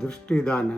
ದೃಷ್ಟಿದಾನ,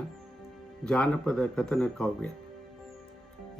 ಜಾನಪದ ಕಥನ ಕಾವ್ಯ.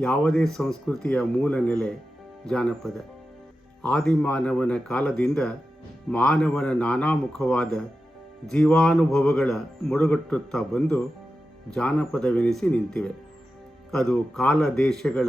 ಯಾವುದೇ ಸಂಸ್ಕೃತಿಯ ಮೂಲ ನೆಲೆ ಜಾನಪದ. ಆದಿಮಾನವನ ಕಾಲದಿಂದ ಮಾನವನ ನಾನಾಮುಖವಾದ ಜೀವಾನುಭವಗಳ ಮುಡುಗಟ್ಟುತ್ತಾ ಬಂದು ಜಾನಪದವೆನಿಸಿ ನಿಂತಿವೆ. ಅದು ಕಾಲ ದೇಶಗಳ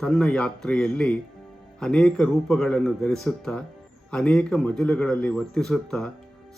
ತನ್ನ ಯಾತ್ರೆಯಲ್ಲಿ ಅನೇಕ ರೂಪಗಳನ್ನು ಧರಿಸುತ್ತಾ, ಅನೇಕ ಮಜಲುಗಳಲ್ಲಿ ವರ್ತಿಸುತ್ತಾ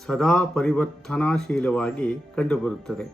ಸದಾ ಪರಿವರ್ತನಾಶೀಲವಾಗಿ ಕಂಡುಬರುತ್ತದೆ.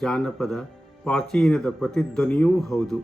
ಜಾನಪದ ಪ್ರಾಚೀನದ ಪ್ರತಿಧ್ವನಿಯೂ ಹೌದು.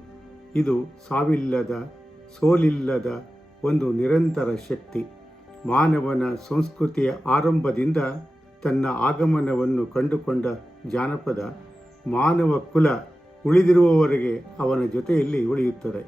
ಇದು ಸಾವಿಲ್ಲದ, ಸೋಲಿಲ್ಲದ ಒಂದು ನಿರಂತರ ಶಕ್ತಿ. ಮಾನವನ ಸಂಸ್ಕೃತಿಯ ಆರಂಭದಿಂದ ತನ್ನ ಆಗಮನವನ್ನು ಕಂಡುಕೊಂಡ ಜಾನಪದ ಮಾನವ ಕುಲ ಉಳಿದಿರುವವರೆಗೆ ಅವನ ಜೊತೆಯಲ್ಲಿ ಉಳಿಯುತ್ತದೆ.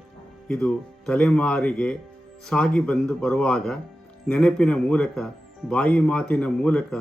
ಇದು ತಲೆಮಾರಿಗೆ ಸಾಗಿ ಬಂದು ಬರುವಾಗ ನೆನಪಿನ ಮೂಲಕ ಬಾಯಿ ಮಾತಿನ ಮೂಲಕ,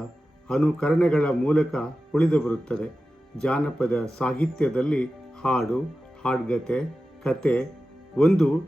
ಅನುಕರಣೆಗಳ ಮೂಲಕ ಉಳಿದು ಬರುತ್ತದೆ. ಜಾನಪದ ಸಾಹಿತ್ಯದಲ್ಲಿ ಹಾಡು, ಹಾಡ್ಗತೆ, ಕತೆ ಒಂದು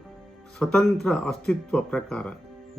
ಸ್ವತಂತ್ರ ಅಸ್ತಿತ್ವ ಪ್ರಕಾರ,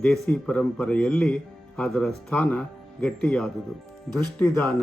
ದೇಸಿ ಪರಂಪರೆಯಲ್ಲಿ ಅದರ ಸ್ಥಾನ ಗಟ್ಟಿಯಾದುದು. ದೃಷ್ಟಿದಾನ,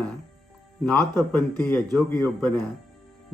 ನಾಥಪಂಥೀಯ ಜೋಗಿಯೊಬ್ಬನ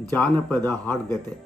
ಜಾನಪದ ಹಾಡ್ಗತೆ.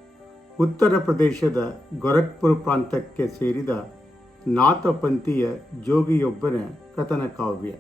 ಉತ್ತರ ಪ್ರದೇಶದ ಗೋರಖ್ಪುರ್ ಪ್ರಾಂತಕ್ಕೆ ಸೇರಿದ ನಾಥಪಂಥೀಯ ಜೋಗಿಯೊಬ್ಬನ ಕಥನ ಕಾವ್ಯ.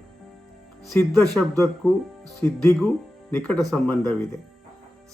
ಸಿದ್ಧ ಶಬ್ದಕ್ಕೂ ಸಿದ್ಧಿಗೂ ನಿಕಟ ಸಂಬಂಧವಿದೆ.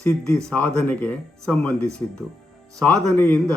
ಸಿದ್ಧಿ ಸಾಧನೆಗೆ ಸಂಬಂಧಿಸಿದ್ದು. ಸಾಧನೆಯಿಂದ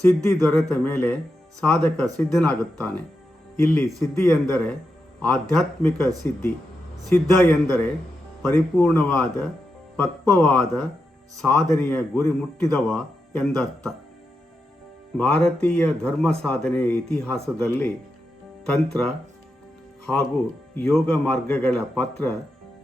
ಸಿದ್ಧಿ ದೊರೆತ ಮೇಲೆ ಸಾಧಕ ಸಿದ್ಧನಾಗುತ್ತಾನೆ. ಇಲ್ಲಿ ಸಿದ್ಧಿ ಎಂದರೆ ಆಧ್ಯಾತ್ಮಿಕ ಸಿದ್ಧಿ. ಸಿದ್ಧ ಎಂದರೆ ಪರಿಪೂರ್ಣವಾದ, ಪಕ್ವವಾದ ಸಾಧನೆಯ ಗುರಿ ಮುಟ್ಟಿದವ ಎಂದರ್ಥ. ಭಾರತೀಯ ಧರ್ಮ ಸಾಧನೆಯ ಇತಿಹಾಸದಲ್ಲಿ ತಂತ್ರ ಹಾಗೂ ಯೋಗ ಮಾರ್ಗಗಳ ಪಾತ್ರ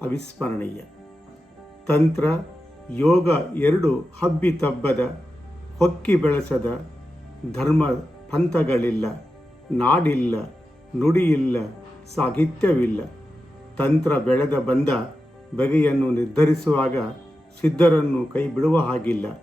ಅವಿಸ್ಮರಣೀಯ. ತಂತ್ರ, ಯೋಗ ಎರಡು ಹಬ್ಬಿ ತಬ್ಬದ ಹೊಕ್ಕಿ ಬೆಳೆಸದ ಧರ್ಮ ಪಂಥಗಳಿಲ್ಲ, ನಾಡಿಲ್ಲ, ನುಡಿಯಿಲ್ಲ, ಸಾಹಿತ್ಯವಿಲ್ಲ. ತಂತ್ರ ಬೆಳೆದ ಬಂದ ಬಗೆಯನ್ನು ನಿರ್ಧರಿಸುವಾಗ ಸಿದ್ಧರನ್ನು ಕೈ ಬಿಡುವ ಹಾಗಿಲ್ಲ.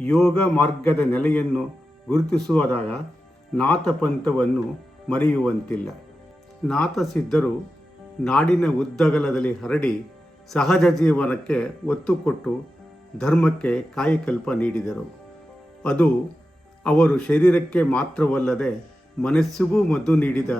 ಯೋಗ ಮಾರ್ಗದ ನೆಲೆಯನ್ನು ಗುರುತಿಸುವಾಗ ನಾಥಪಂಥವನ್ನು ಮರೆಯುವಂತಿಲ್ಲ. ನಾಥಸಿದ್ಧರು ನಾಡಿನ ಉದ್ದಗಲದಲ್ಲಿ ಹರಡಿ ಸಹಜ ಜೀವನಕ್ಕೆ ಒತ್ತು ಕೊಟ್ಟು ಧರ್ಮಕ್ಕೆ ಕಾಯಕಲ್ಪ ನೀಡಿದರು. ಅದು ಅವರು ಶರೀರಕ್ಕೆ ಮಾತ್ರವಲ್ಲದೆ ಮನಸ್ಸಿಗೂ ಮದ್ದು ನೀಡಿದ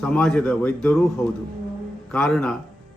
ಸಮಾಜದ ವೈದ್ಯರೂ ಹೌದು. ಕಾರಣ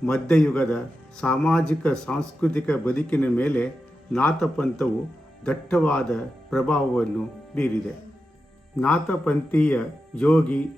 ಮಧ್ಯಯುಗದ ಸಾಮಾಜಿಕ, ಸಾಂಸ್ಕೃತಿಕ ಬದುಕಿನ ಮೇಲೆ ನಾಥಪಂಥವು ದಟ್ಟವಾದ ಪ್ರಭಾವವನ್ನು ಬೀರಿದೆ. ನಾಥಪಂಥೀಯ ಯೋಗಿ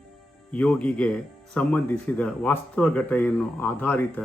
ಯೋಗಿಗೆ ಸಂಬಂಧಿಸಿದ ವಾಸ್ತವ ಘಟನೆಯನ್ನು ಆಧಾರಿತ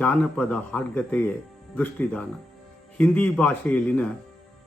ಜಾನಪದ ಹಾಡ್ಗತೆಯೇ ದೃಷ್ಟಿದಾನ. ಹಿಂದಿ ಭಾಷೆಯಲ್ಲಿನ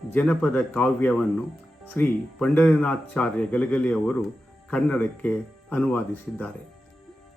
ಜನಪದ ಕಾವ್ಯವನ್ನು ಶ್ರೀ ಪಂಡರಿನಾಥಾಚಾರ್ಯ ಗಲಗಲಿ ಅವರು ಕನ್ನಡಕ್ಕೆ ಅನುವಾದಿಸಿದ್ದಾರೆ.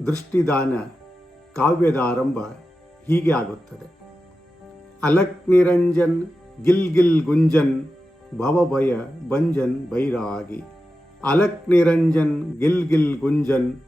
ದೃಷ್ಟಿದಾನ ಕಾವ್ಯದ ಆರಂಭ ಹೀಗೆ ಆಗುತ್ತದೆ. ಅಲಕ್ ನಿರಂಜನ್ ಗಿಲ್ ಗಿಲ್ ಗುಂಜನ್ ಭವಭಯ ಭಂಜನ್ ಬೈರಾಗಿ. ಅಲಕ್ ನಿರಂಜನ್ ಗಿಲ್ ಗಿಲ್ ಗುಂಜನ್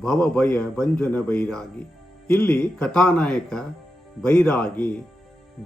ಭವಭಯ ಭಂಜನ ಬೈರಾಗಿ. ಇಲ್ಲಿ ಕಥಾನಾಯಕ ಬೈರಾಗಿ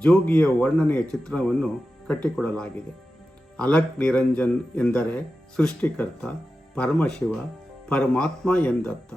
ಜೋಗಿಯ ವರ್ಣನೆಯ ಚಿತ್ರವನ್ನು ಕಟ್ಟಿಕೊಡಲಾಗಿದೆ. ಅಲಕ್ ನಿರಂಜನ್ ಎಂದರೆ ಸೃಷ್ಟಿಕರ್ತ, ಪರಮಶಿವ, ಪರಮಾತ್ಮ ಎಂದರ್ಥ.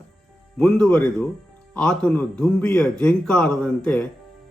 ಮುಂದುವರಿದು ಆತನು ದುಂಬಿಯ ಜಂಕಾರದಂತೆ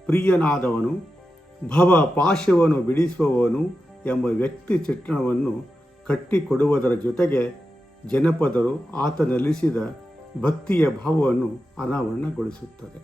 ಪ್ರಿಯನಾದವನು ಭವ ಪಾಶವನ್ನು ಬಿಡಿಸುವವನು ಎಂಬ ವ್ಯಕ್ತಿ ಚಿತ್ರಣವನ್ನು ಕಟ್ಟಿಕೊಡುವುದರ ಜೊತೆಗೆ ಜನಪದರು ಆತನಲ್ಲಿಸಿದ ಭಕ್ತಿಯ ಭಾವವನ್ನು ಅನಾವರಣಗೊಳಿಸುತ್ತದೆ.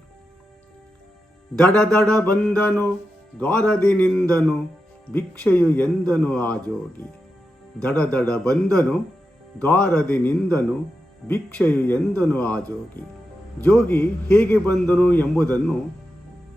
ದಡ ದಡ ಬಂದನು ದ್ವಾರದಿನಿಂದನು ಭಿಕ್ಷೆಯು ಎಂದನು ಆ ಜೋಗಿ. ದಡ ದಡ ಬಂದನು ದ್ವಾರದಿನಿಂದನು ಭಿಕ್ಷೆಯು ಎಂದನು ಆ ಜೋಗಿ. ಜೋಗಿ ಹೇಗೆ ಬಂದನು ಎಂಬುದನ್ನು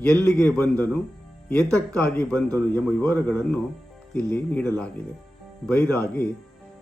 ಎಲ್ಲಿಗೆ ಬಂದನು? ಏತಕ್ಕಾಗಿ ಬಂದನು ಎಂಬ ವಿವರಗಳನ್ನು ಇಲ್ಲಿ ನೀಡಲಾಗಿದೆ. ಬೈರಾಗಿ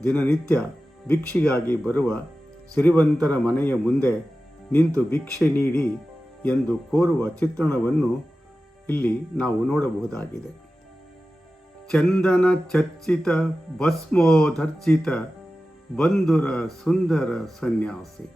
ದಿನನಿತ್ಯ ಭಿಕ್ಷೆಗಾಗಿ ಬರುವ ಸಿರಿವಂತರ ಮನೆಯ ಮುಂದೆ ನಿಂತು ಭಿಕ್ಷೆ ನೀಡಿ ಎಂದು ಕೋರುವ ಚಿತ್ರಣವನ್ನು ಇಲ್ಲಿ ನಾವು ನೋಡಬಹುದಾಗಿದೆ. ಚಂದನ ಚರ್ಚಿತ, ಭಸ್ಮೋಧರ್ಚಿತ, ಬಂಧುರ ಸುಂದರ ಸನ್ಯಾಸಿ.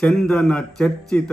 ಚಂದನ ಚರ್ಚಿತ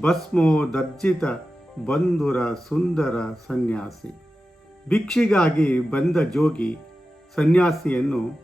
ಭಸ್ಮೋದರ್ಜಿತ ಬಂಧುರ ಸುಂದರ ಸನ್ಯಾಸಿ. ಭಿಕ್ಷೆಗಾಗಿ ಬಂದ ಜೋಗಿ ಸನ್ಯಾಸಿಯನ್ನು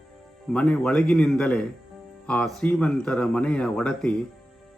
ಮನೆ ಒಳಗಿನಿಂದಲೇ ಆ ಶ್ರೀಮಂತರ ಮನೆಯ ಒಡತಿ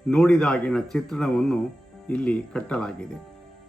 ನೋಡಿದಾಗಿನ ಚಿತ್ರಣವನ್ನು ಇಲ್ಲಿ ಕಟ್ಟಲಾಗಿದೆ.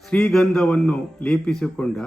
ಶ್ರೀಗಂಧವನ್ನು ಲೇಪಿಸಿಕೊಂಡ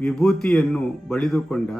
ವಿಭೂತಿಯನ್ನು ಬಳಿದುಕೊಂಡ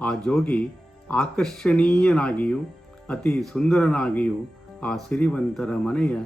ಆ ಜೋಗಿ ಆಕರ್ಷಣೀಯನಾಗಿಯೂ ಅತಿ ಸುಂದರನಾಗಿಯೂ ಆ ಸಿರಿವಂತರ ಮನೆಯ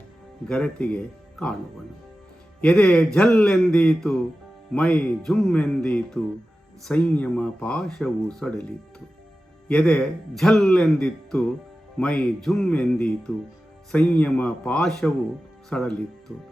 ಗರತಿಗೆ ಕಾಣುವನು. ಎದೆ ಝಲ್ಲೆಂದೀತು, ಮೈ ಜುಮ್ಮೆಂದೀತು, ಸಂಯಮ ಪಾಶವು ಸಡಲಿತ್ತು. ಎದೆ ಝಲ್ಲೆಂದಿತ್ತು, ಮೈ ಝುಮ್ ಎಂದೀತು ಸಂಯಮ ಪಾಶವು ಸಡಲಿತ್ತು.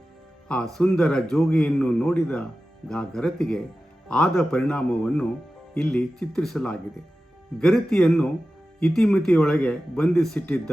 ಆ ಸುಂದರ ಜೋಗಿಯನ್ನು ನೋಡಿದ ಗಾಗರತಿಗೆ ಗರತಿಗೆ ಆದ ಪರಿಣಾಮವನ್ನು ಇಲ್ಲಿ ಚಿತ್ರಿಸಲಾಗಿದೆ. ಗರತಿಯನ್ನು ಇತಿಮಿತಿಯೊಳಗೆ ಬಂಧಿಸಿಟ್ಟಿದ್ದ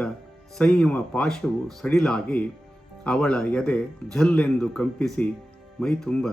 ಸಂಯಮ ಪಾಶವು ಸಡಿಲಾಗಿ ಅವಳ ಎದೆ ಝಲ್ಲೆಂದು ಕಂಪಿಸಿ ಮೈತುಂಬ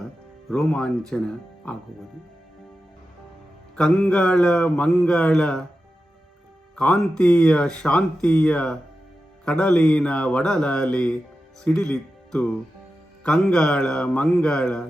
ರೋಮಾಂಚನ ಆಗುವುದು. ಕಂಗಳ ಮಂಗಳ, ಕಾಂತೀಯ ಶಾಂತಿಯ, ಕಡಲಿನ ಒಡಲಲಿ ಸಿಡಿಲಿತ್ತು. ಕಂಗಳ ಮಂಗಳ,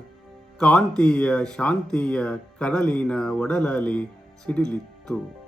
ಕಾಂತೀಯ ಶಾಂತಿಯ, ಕಡಲಿನ ಒಡಲಲಿ ಸಿಡಿಲಿತ್ತು.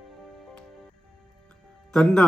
ತನ್ನ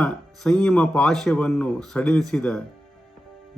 ಸಂಯಮ ಪಾಶವನ್ನು ಸಡಿಲಿಸಿದ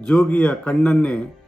ಜೋಗಿಯ ಕಣ್ಣನ್ನೇ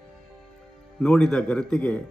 ನೋಡಿದ ಗರತಿಗೆ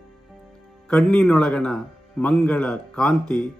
ಕಣ್ಣಿನೊಳಗಣ ಮಂಗಳ ಕಾಂತಿ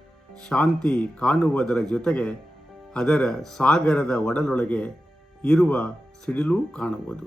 ಶಾಂತಿ ಕಾಣುವುದರ ಜೊತೆಗೆ ಅದರ ಸಾಗರದ ಒಡಲೊಳಗೆ ಇರುವ ಸಿಡಿಲು ಕಾಣುವುದು.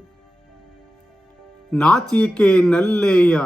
ನಾಚಿಕೆ ನಲ್ಲೆಯ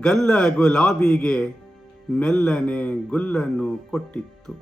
ಗಲ್ಲ ಗುಲಾಬಿಗೆ ಮೆಲ್ಲನೆ ಗುಲ್ಲನ್ನು ಕೊಟ್ಟಿತ್ತು.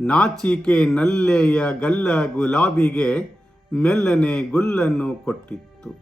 ನಾಚಿಕೆ ನಲ್ಲೆಯ ಗಲ್ಲ ಗುಲಾಬಿಗೆ ಮೆಲ್ಲನೆ ಗುಲ್ಲನ್ನು ಕೊಟ್ಟಿತ್ತು.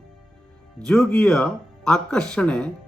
ಜೋಗಿಯ ಆಕರ್ಷಣೆ,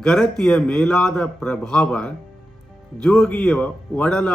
ಗರತಿಯ ಮೇಲಾದ ಪ್ರಭಾವ, ಜೋಗಿಯ ಒಡಲ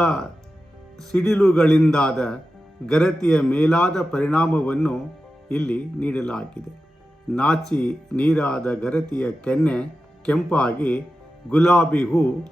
ಸಿಡಿಲುಗಳಿಂದಾದ ಗರತಿಯ ಮೇಲಾದ ಪರಿಣಾಮವನ್ನು ಇಲ್ಲಿ ನೀಡಲಾಗಿದೆ. ನಾಚಿ ನೀರಾದ ಗರತಿಯ ಕೆನ್ನೆ ಕೆಂಪಾಗಿ, ಗುಲಾಬಿ ಹೂ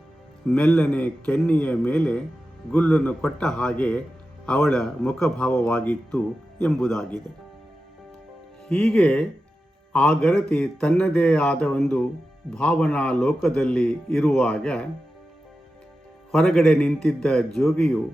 ಮೆಲ್ಲನೆ ಕೆನ್ನೆಯ ಮೇಲೆ ಗುಲ್ಲನ್ನು ಕೊಟ್ಟ ಹಾಗೆ ಅವಳ ಮುಖಭಾವವಾಗಿತ್ತು. ಎಂಬುದಾಗಿದೆ. ಹೀಗೆ ಆ ಗರತಿ ತನ್ನದೇ ಆದ ಒಂದು ಭಾವನಾ ಲೋಕದಲ್ಲಿ ಇರುವಾಗ ಹೊರಗಡೆ ನಿಂತಿದ್ದ ಜೋಗಿಯು,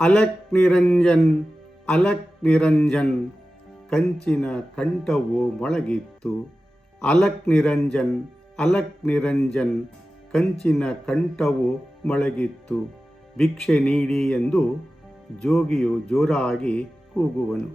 ಅಲಕ್ ನಿರಂಜನ್ ಅಲಕ್ ನಿರಂಜನ್, ಕಂಚಿನ ಕಂಠವು ಮೊಳಗಿತ್ತು. ಅಲಕ್ ನಿರಂಜನ್ ಅಲಕ್ ನಿರಂಜನ್, ಕಂಚಿನ ಕಂಠವು ಮೊಳಗಿತ್ತು. ಭಿಕ್ಷೆ ನೀಡಿ ಎಂದು ಜೋಗಿಯು ಜೋರಾಗಿ ಕೂಗುವನು.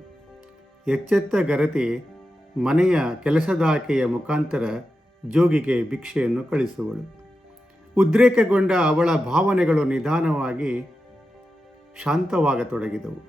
ಎಚ್ಚೆತ್ತ ಗರತೆ ಮನೆಯ ಕೆಲಸದಾಕೆಯ ಮುಖಾಂತರ ಜೋಗಿಗೆ ಭಿಕ್ಷೆಯನ್ನು ಕಳಿಸುವಳು. ಉದ್ರೇಕಗೊಂಡ ಅವಳ ಭಾವನೆಗಳು ನಿಧಾನವಾಗಿ ಶಾಂತವಾಗತೊಡಗಿದವು.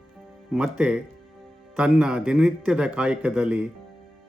ಮತ್ತೆ ತನ್ನ ದಿನನಿತ್ಯದ ಕಾಯಕದಲ್ಲಿ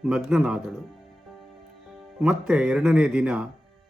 ಮಗ್ನನಾದಳು. ಮತ್ತೆ ಎರಡನೇ ದಿನ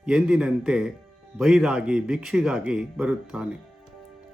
ಎಂದಿನಂತೆ ಬೈರಾಗಿ ಭಿಕ್ಷಿಗಾಗಿ ಬರುತ್ತಾನೆ.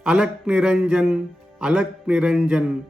ಅಲಕ್ ನಿರಂಜನ್ ಅಲಕ್ ನಿರಂಜನ್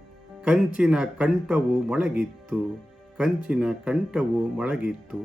ಕಂಚಿನ ಕಂಠವು ಮೊಳಗಿತ್ತು, ಕಂಚಿನ ಕಂಠವು ಮೊಳಗಿತ್ತು.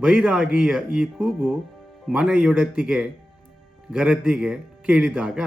ಬೈರಾಗಿಯ ಈ ಕೂಗು ಮನೆಯೊಡತಿಗೆ ಗರದಿಗೆ ಕೇಳಿದಾಗ,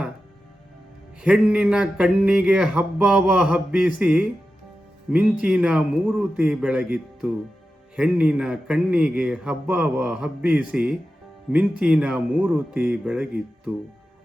ಹೆಣ್ಣಿನ ಕಣ್ಣಿಗೆ ಹಬ್ಬವ ಹಬ್ಬಿಸಿ ಮಿಂಚಿನ ಮೂರುತಿ ಬೆಳಗಿತ್ತು. ಹೆಣ್ಣಿನ ಕಣ್ಣಿಗೆ ಹಬ್ಬವ ಹಬ್ಬಿಸಿ ಮಿಂಚಿನ ಮೂರುತಿ ಬೆಳಗಿತ್ತು.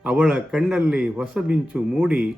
ಅವಳ ಕಣ್ಣಲ್ಲಿ ಹೊಸ ಮಿಂಚು ಮೂಡಿ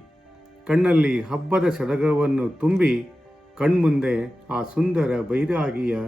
ಕಣ್ಣಲ್ಲಿ ಹಬ್ಬದ ಸದಗವನ್ನು ತುಂಬಿ ಕಣ್ಮುಂದೆ ಆ ಸುಂದರ ಬೈರಾಗಿಯ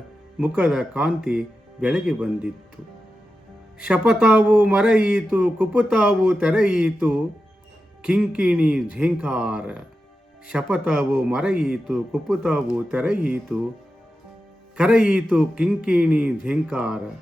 ಮುಖದ ಕಾಂತಿ ಬೆಳಗಿ ಬಂದಿತ್ತು. ಶಪತಾವು ಮರೆಯಿತು, ಕುಪುತಾವು ತೆರೆಯಿತು, ಕಿಂಕಿಣಿ ಝೇಂಕಾರ. ಶಪತಾವು ಮರೆಯಿತು, ಕುಪುತಾವು ತೆರೆಯಿತು, ಕರೆಯಿತು ಕಿಂಕಿಣಿ ಝೇಂಕಾರ.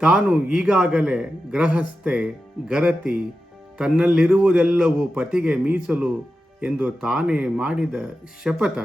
ತಾನು ಈಗಾಗಲೇ ಗೃಹಸ್ಥೆ, ಗರತಿ, ತನ್ನಲ್ಲಿರುವುದೆಲ್ಲವೂ ಪತಿಗೆ ಮೀಸಲು ಎಂದು ತಾನೇ ಮಾಡಿದ ಶಪಥ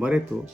ಮರೆತು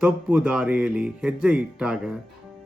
ತಪ್ಪು ದಾರಿಯಲ್ಲಿ ಹೆಜ್ಜೆ ಇಟ್ಟಾಗ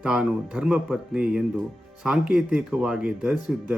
ತಾನು ಧರ್ಮಪತ್ನಿ ಎಂದು ಸಾಂಕೇತಿಕವಾಗಿ ಧರಿಸಿದ್ದ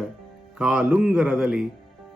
ಕಾಲುಂಗರದಲ್ಲಿ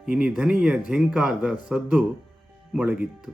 ಇನಿಧನಿಯ ಝೆಂಕಾರದ ಸದ್ದು ಮೊಳಗಿತ್ತು.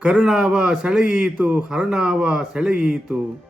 ಕರುಣಾವ ಸೆಳೆಯಿತು, ಹರಣಾವ ಸೆಳೆಯಿತು,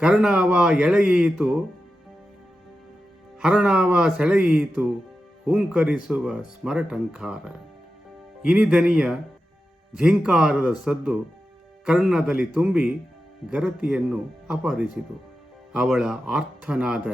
ಕರ್ಣಾವ ಎಳೆಯಿತು, ಹರಣಾವ ಸೆಳೆಯಿತು, ಹೂಂಕರಿಸುವ ಸ್ಮರಟಂಕಾರ. ಇನಿಧನಿಯ ಝಿಂಕಾರದ ಸದ್ದು ಕರ್ಣದಲ್ಲಿ ತುಂಬಿ ಗರತಿಯನ್ನು ಅಪಹರಿಸಿತು. ಅವಳ ಆರ್ಥನಾದ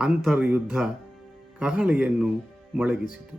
ಅಂತರ್ಯುದ್ಧ ಕಹಳೆಯನ್ನು ಮೊಳಗಿಸಿತು.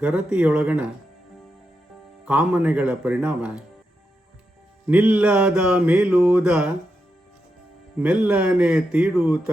ಗರತಿಯೊಳಗಣ ಕಾಮನೆಗಳ ಪರಿಣಾಮ ನಿಲ್ಲದ ಮೇಲೂದ ಮೆಲ್ಲನೆ ತೀಡೂತ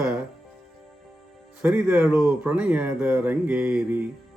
ಸರಿದಳು ಪ್ರಣಯದ ರಂಗೇರಿ.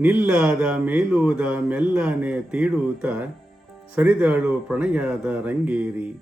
ನಿಲ್ಲದ ಮೇಲೂದ ಮೆಲ್ಲನೆ ತೀಡುತ್ತ ಸರಿದಳು ಪ್ರಣಯದ ರಂಗೇರಿ.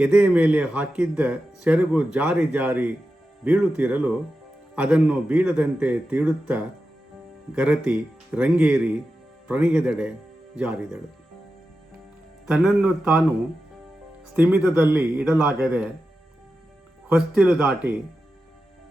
ಎದೆ ಮೇಲೆ ಹಾಕಿದ್ದ ಸೆರಗು ಜಾರಿ ಜಾರಿ ಬೀಳುತ್ತಿರಲು ಅದನ್ನು ಬೀಳದಂತೆ ತೀಡುತ್ತಾ ಗರತಿ ರಂಗೇರಿ ಪ್ರಣಯದೆಡೆ ಜಾರಿದಳು. ತನ್ನನ್ನು ತಾನು ಸ್ಥಿಮಿತದಲ್ಲಿ ಇಡಲಾಗದೆ ಹೊಸ್ತಿಲು ದಾಟಿ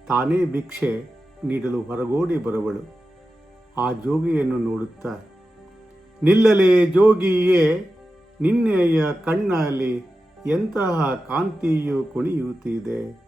ತಾನೇ ಭಿಕ್ಷೆ ನೀಡಲು ಹೊರಗೋಡಿ ಬರುವಳು. ಆ ಜೋಗಿಯನ್ನು ನೋಡುತ್ತಾ, ನಿಲ್ಲಲೇ ಜೋಗಿಯೇ, ನಿನ್ನೆಯ ಕಣ್ಣಲ್ಲಿ ಎಂತಹ ಕಾಂತಿಯು ಕುಣಿಯುತ್ತಿದೆ?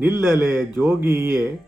ನಿಲ್ಲಲೆ ಜೋಗಿಯೇ,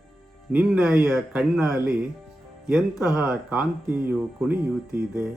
ನಿನ್ನೆಯ ಕಣ್ಣಲ್ಲಿ ಎಂತಹ ಕಾಂತಿಯು ಕುಣಿಯುತ್ತಿದೆ?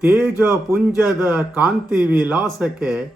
ತೇಜ ಪುಂಜದ ಕಾಂತಿ ವಿಲಾಸಕ್ಕೆ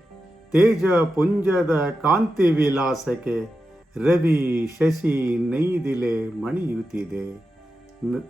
ತೇಜ ಪುಂಜದ ಕಾಂತಿ ವಿಲಾಸಕ್ಕೆ ರವಿ ಶಶಿ ನೈದಿಲೆ ಮಣಿಯುತ್ತಿದೆ.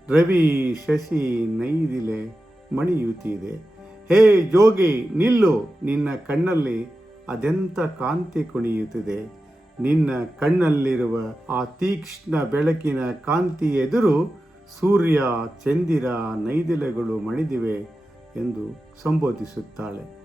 ರವಿ ಶಶಿ ನೈದಿಲೆ ಮಣಿಯುತ್ತಿದೆ ಹೇ ಜೋಗಿ, ನಿಲ್ಲು, ನಿನ್ನ ಕಣ್ಣಲ್ಲಿ ಅದೆಂಥ ಕಾಂತಿ ಕುಣಿಯುತ್ತಿದೆ. ನಿನ್ನ ಕಣ್ಣಲ್ಲಿರುವ ಆ ತೀಕ್ಷ್ಣ ಬೆಳಕಿನ ಕಾಂತಿ ಎದುರು ಸೂರ್ಯ, ಚಂದಿರ, ನೈದಿಲೆಗಳು ಮಣಿದಿವೆ ಎಂದು ಸಂಬೋಧಿಸುತ್ತಾಳೆ.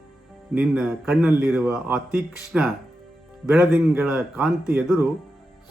ನಿನ್ನ ಕಣ್ಣಲ್ಲಿರುವ ಆ ತೀಕ್ಷ್ಣ ಬೆಳದಿಂಗಳ ಕಾಂತಿ ಎದುರು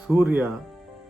ಸೂರ್ಯ,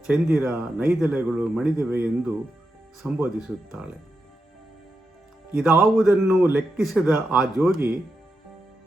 ಚಂದಿರ, ನೈದೆಲೆಗಳು ಮಣಿದಿವೆ ಎಂದು ಸಂಬೋಧಿಸುತ್ತಾಳೆ. ಇದಾವುದನ್ನು ಲೆಕ್ಕಿಸದ ಆ ಜೋಗಿ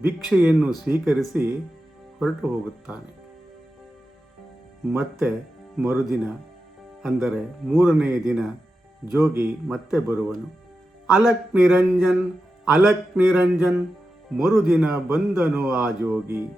ಭಿಕ್ಷೆಯನ್ನು ಸ್ವೀಕರಿಸಿ ಹೊರಟು ಹೋಗುತ್ತಾನೆ. ಮತ್ತೆ ಮರುದಿನ, ಅಂದರೆ ಮೂರನೆಯ ದಿನ, ಜೋಗಿ ಮತ್ತೆ ಬರುವನು. ಅಲಕ್ ನಿರಂಜನ್ ಅಲಕ್ ನಿರಂಜನ್, ಮರುದಿನ ಬಂದನು ಆ ಜೋಗಿ,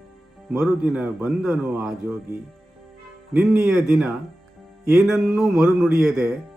ಮರುದಿನ ಬಂದನು ಆ ಜೋಗಿ. ನಿನ್ನೆಯ ದಿನ ಏನನ್ನೂ ಮರುನುಡಿಯದೆ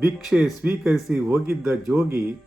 ಭಿಕ್ಷೆ ಸ್ವೀಕರಿಸಿ ಹೋಗಿದ್ದ ಜೋಗಿ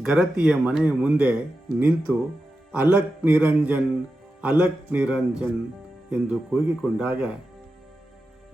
ಗರತಿಯ ಮನೆಯ ಮುಂದೆ ನಿಂತು, ಅಲಕ್ ನಿರಂಜನ್ ಅಲಕ್ ನಿರಂಜನ್ ಎಂದು ಕೂಗಿಕೊಂಡಾಗ,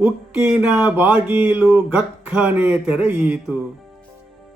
ಉಕ್ಕಿನ ಬಾಗಿಲು ಗಕ್ಕನೆ ತೆರೆಯಿತು,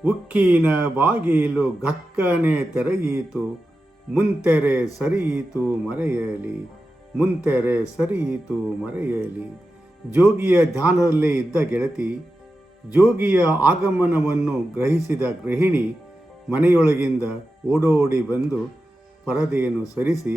ಉಕ್ಕಿನ ಬಾಗಿಲು ಗಕ್ಕನೆ ತೆರೆಯಿತು, ಮುಂತೆರೆ ಸರಿಯಿತು ಮರೆಯಲಿ, ಮುಂತೆರೆ ಸರಿಯಿತು ಮರೆಯಲಿ ಜೋಗಿಯ ಧ್ಯಾನದಲ್ಲೇ ಇದ್ದ ಗೆಳತಿ ಜೋಗಿಯ ಆಗಮನವನ್ನು ಗ್ರಹಿಸಿದ ಗೃಹಿಣಿ ಮನೆಯೊಳಗಿಂದ ಓಡೋಡಿ ಬಂದು ಪರದೆಯನ್ನು ಸರಿಸಿ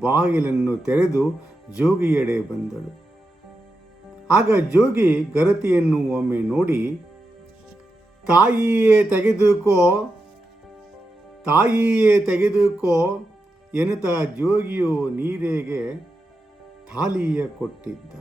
ಬಾಗಿಲನ್ನು ತೆರೆದು ಜೋಗಿಯೆಡೆ ಬಂದಳು. ಆಗ ಜೋಗಿ ಗರತಿಯನ್ನು ಒಮ್ಮೆ ನೋಡಿ, ತಾಯಿಯೇ ತೆಗೆದುಕೋ ತಾಯಿಯೇ ತೆಗೆದುಕೋ ಎನ್ನುತ್ತಾ ಜೋಗಿಯು ನೀರೆಗೆ ತಾಲಿಯ ಕೊಟ್ಟಿದ್ದ.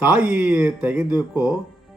ತಾಯಿಯೇ ತೆಗೆದುಕೋ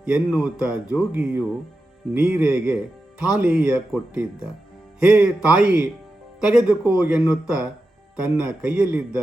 ಎನ್ನುತ್ತಾ ಜೋಗಿಯು ನೀರೆಗೆ ಥಾಲಿಯ ಕೊಟ್ಟಿದ್ದ. ಹೇ ತಾಯಿ, ತೆಗೆದುಕೋ ಎನ್ನುತ್ತಾ ತನ್ನ ಕೈಯಲ್ಲಿದ್ದ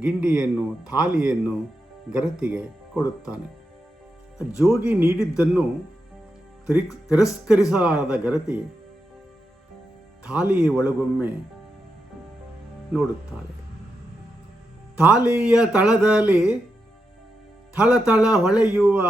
ಗಿಂಡಿಯನ್ನು ಥಾಲಿಯನ್ನು ಗರತಿಗೆ ಕೊಡುತ್ತಾನೆ. ಜೋಗಿ ನೀಡಿದ್ದನ್ನು ತಿರಿ- ತಿರಸ್ಕರಿಸಲಾರದ ಗರತಿ ಥಾಲಿಯ ಒಳಗೊಮ್ಮೆ ನೋಡುತ್ತಾಳೆ. ಥಾಲಿಯ ತಳದಲ್ಲಿ ಥಳಥಳ ಹೊಳೆಯುವ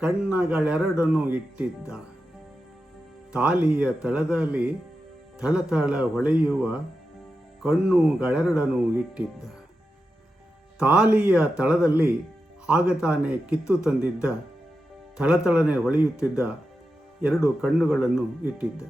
ಕಣ್ಣಗಳೆರಡನ್ನು ಇಟ್ಟಿದ್ದ. ತಾಲಿಯ ತಳದಲ್ಲಿ ಥಳಥಳ ಹೊಳೆಯುವ ಕಣ್ಣುಗಳೆರಡನ್ನು ಇಟ್ಟಿದ್ದ. ತಾಲಿಯ ತಳದಲ್ಲಿ ಆಗ ತಾನೇ ಕಿತ್ತು ತಂದಿದ್ದ ತಳತಳನೆ ಹೊಳೆಯುತ್ತಿದ್ದ ಎರಡು ಕಣ್ಣುಗಳನ್ನು ಇಟ್ಟಿದ್ದ.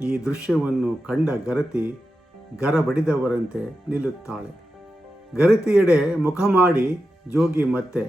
ಈ ದೃಶ್ಯವನ್ನು ಕಂಡ ಗರತಿ ಗರ ಬಡಿದವರಂತೆ ನಿಲ್ಲುತ್ತಾಳೆ. ಗರತಿಯೆಡೆ ಮುಖ ಮಾಡಿ ಜೋಗಿ ಮತ್ತೆ,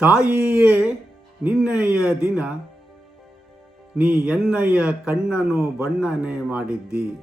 ತಾಯಿಯೇ ನಿನ್ನೆಯ ದಿನ ನೀ ಎನ್ನಯ್ಯ ಕಣ್ಣನು ಬಣ್ಣನೆ ಮಾಡಿದ್ದಿ.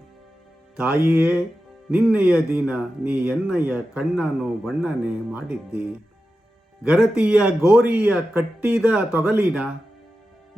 ತಾಯಿಯೇ, ನಿನ್ನೆಯ ದಿನ ನೀ ಎನ್ನಯ್ಯ ಕಣ್ಣನು ಬಣ್ಣನೆ ಮಾಡಿದ್ದಿ. ಗರತಿಯ ಗೋರಿಯ ಕಟ್ಟಿದ ತೊಗಲಿನ,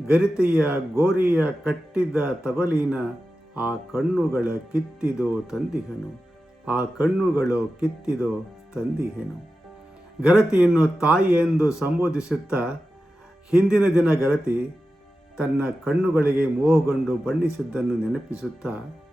ಗರಿತಿಯ ಗೋರಿಯ ಕಟ್ಟಿದ ತೊಗಲಿನ ಆ ಕಣ್ಣುಗಳ ಕಿತ್ತಿದೋ ತಂದಿಹನು. ಆ ಕಣ್ಣುಗಳು ಕಿತ್ತಿದೋ ತಂದಿಹೆನು. ಗರತಿಯನ್ನು ತಾಯಿ ಎಂದು ಸಂಬೋಧಿಸುತ್ತಾ ಹಿಂದಿನ ದಿನ ಗರತಿ ತನ್ನ ಕಣ್ಣುಗಳಿಗೆ ಮೋಹಗೊಂಡು ಬಣ್ಣಿಸಿದ್ದನ್ನು ನೆನಪಿಸುತ್ತಾ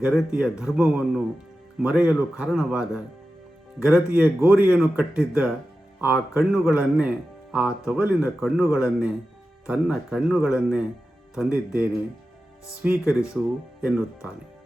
ಗರತಿಯ ಧರ್ಮವನ್ನು ಮರೆಯಲು ಕಾರಣವಾದ ಗರತಿಯ ಗೋರಿಯನ್ನು ಕಟ್ಟಿದ್ದ ಆ ಕಣ್ಣುಗಳನ್ನೇ, ಆ ತೊಗಲಿನ ಕಣ್ಣುಗಳನ್ನೇ, ತನ್ನ ಕಣ್ಣುಗಳನ್ನೇ ತಂದಿದ್ದೇನೆ, ಸ್ವೀಕರಿಸು ಎನ್ನುತ್ತಾನೆ.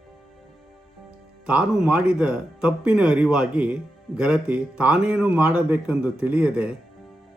ತಾನು ಮಾಡಿದ ತಪ್ಪಿನ ಅರಿವಾಗಿ ಗರತಿ ತಾನೇನು ಮಾಡಬೇಕೆಂದು ತಿಳಿಯದೆ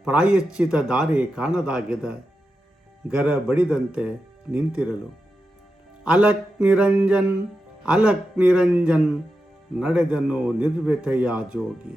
ಪ್ರಾಯಶ್ಚಿತ ದಾರಿ ಕಾಣದಾಗಿದ ಗರ ಬಡಿದಂತೆ ನಿಂತಿರಲು. ಅಲಕ್ ನಿರಂಜನ್ ಅಲಕ್ ನಿರಂಜನ್, ನಡೆದನು ನಿರ್ವ್ಯತೆಯ ಜೋಗಿ,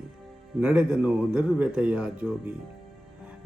ನಡೆದನು ನಿರ್ವ್ಯತೆಯ ಜೋಗಿ.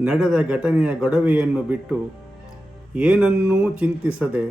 ನಡೆದ ಘಟನೆಯ ಗೊಡವೆಯನ್ನು ಬಿಟ್ಟು ಏನನ್ನೂ ಚಿಂತಿಸದೆ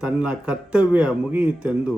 ತನ್ನ ಕರ್ತವ್ಯ ಮುಗಿಯಿತೆಂದು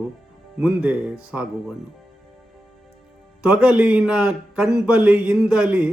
ಮುಂದೆ ಸಾಗುವನು. ತೊಗಲಿನ ಕಣ್ಬಲಿಯಿಂದಲಿ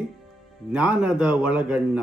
ಜ್ಞಾನದ ಒಳಗಣ್ಣ,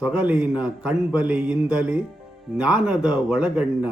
ತೊಗಲಿನ ಕಣ್ಬಲಿಯಿಂದಲಿ ಜ್ಞಾನದ ಒಳಗಣ್ಣ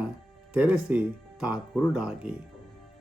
ತೆರೆಸಿ ತಾ ಕುರುಡಾಗಿ.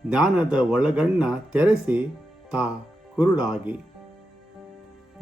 ಜ್ಞಾನದ ಒಳಗಣ್ಣ ತೆರೆಸಿ ತಾ ಕುರುಡಾಗಿ.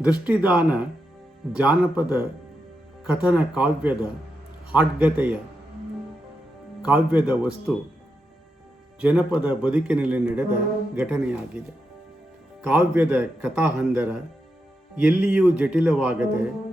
ದೃಷ್ಟಿದಾನ ಜಾನಪದ ಕಥನ ಕಾವ್ಯದ ಹಾಡ್ಗತೆಯ ಕಾವ್ಯದ ವಸ್ತು ಜನಪದ ಬದುಕಿನಲ್ಲಿ ನಡೆದ ಘಟನೆಯಾಗಿದೆ. ಕಾವ್ಯದ ಕಥಾಹಂದರ ಎಲ್ಲಿಯೂ ಜಟಿಲವಾಗದೆ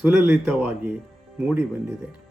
ಸುಲಲಿತವಾಗಿ ಮೂಡಿ ಬಂದಿದೆ.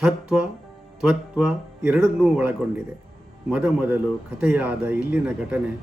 ಸತ್ವ, ತ್ವತ್ವ ಎರಡನ್ನೂ ಒಳಗೊಂಡಿದೆ. ಮೊದಮೊದಲು ಕಥೆಯಾದ ಇಲ್ಲಿನ ಘಟನೆ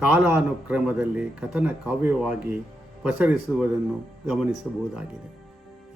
ಕಾಲಾನುಕ್ರಮದಲ್ಲಿ ಕಥನ ಕಾವ್ಯವಾಗಿ ಪಸರಿಸುವುದನ್ನು ಗಮನಿಸಬಹುದಾಗಿದೆ.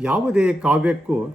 ಯಾವುದೇ ಕಾವ್ಯಕ್ಕೂ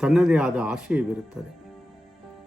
ತನ್ನದೇ ಆದ ಆಶಯವಿರುತ್ತದೆ.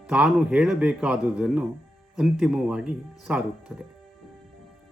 ತಾನು ಹೇಳಬೇಕಾದುದನ್ನು ಅಂತಿಮವಾಗಿ ಸಾರುತ್ತದೆ.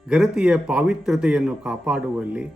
ಗರತಿಯ ಪಾವಿತ್ರತೆಯನ್ನು ಕಾಪಾಡುವಲ್ಲಿ,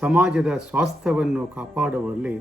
ಸಮಾಜದ ಸ್ವಾಸ್ಥ್ಯವನ್ನು ಕಾಪಾಡುವಲ್ಲಿ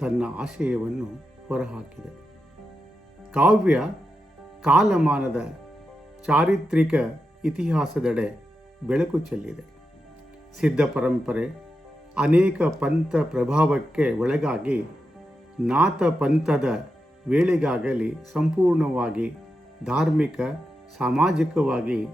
ತನ್ನ ಆಶಯವನ್ನು ಹೊರಹಾಕಿದೆ. ಕಾವ್ಯ ಕಾಲಮಾನದ ಚಾರಿತ್ರಿಕ ಇತಿಹಾಸದೆಡೆ ಬೆಳಕು ಚೆಲ್ಲಿದೆ. ಸಿದ್ಧ ಪರಂಪರೆ ಅನೇಕ ಪಂಥ ಪ್ರಭಾವಕ್ಕೆ ಒಳಗಾಗಿ ನಾಥ ಪಂಥದ ವೇಳೆಗಾಗಲಿ ಸಂಪೂರ್ಣವಾಗಿ ಧಾರ್ಮಿಕ, ಸಾಮಾಜಿಕವಾಗಿ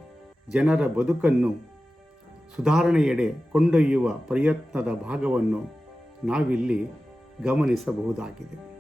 ಜನರ ಬದುಕನ್ನು ಸುಧಾರಣೆಯೆಡೆ ಕೊಂಡೊಯ್ಯುವ ಪ್ರಯತ್ನದ ಭಾಗವನ್ನು ನಾವಿಲ್ಲಿ ಗಮನಿಸಬಹುದಾಗಿದೆ.